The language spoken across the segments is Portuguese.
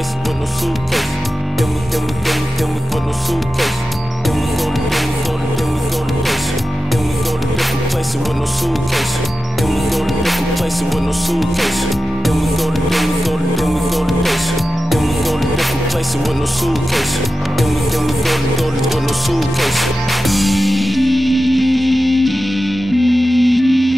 suitcase. Then we, then we, then we, then we put no suitcase. Then we go to, then we go to, then we go to places. Then we go to different places with no suitcase. Then we go to different places with no suitcase. Then we go to, then we go to, then we go to places. Then we go to different places with no suitcase. Then we, then we go to, go to with no suitcase.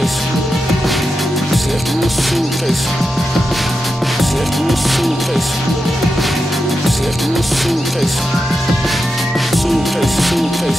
sucas. Ser duas sucas. Ser duas sucas. Ser duas sucas. Sucas, sucas.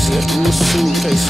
Ser duas sucas.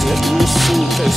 Ser duas sucas.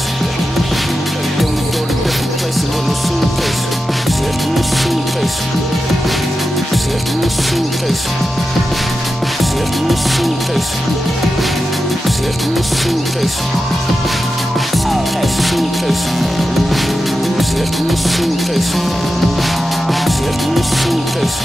Eu me dou liberta e se não sucas. Ser duas sucas. Ser duas sucas. Ser duas sucas. Said blue suitcase. Suitcase, suitcase. Said blue suitcase. Said blue suitcase.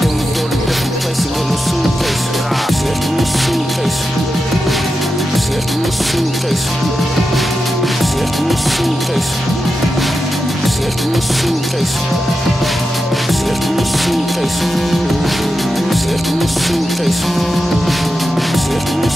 Then we go to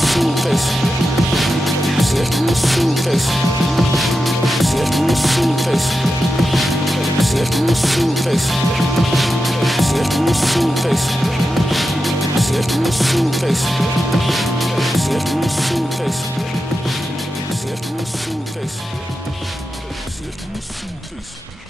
different places with no suitcase. Said blue suitcase. Said blue suitcase. Said blue suitcase. Said blue suitcase. Said blue suitcase. Said blue suitcase. Said blue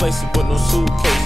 places, with no suitcase.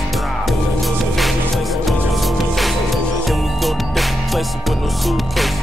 Then we go to different places, with no suitcase.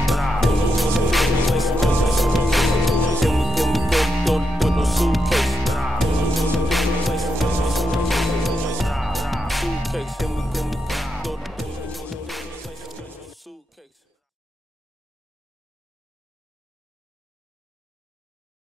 Then we, then we go, places with no suitcase.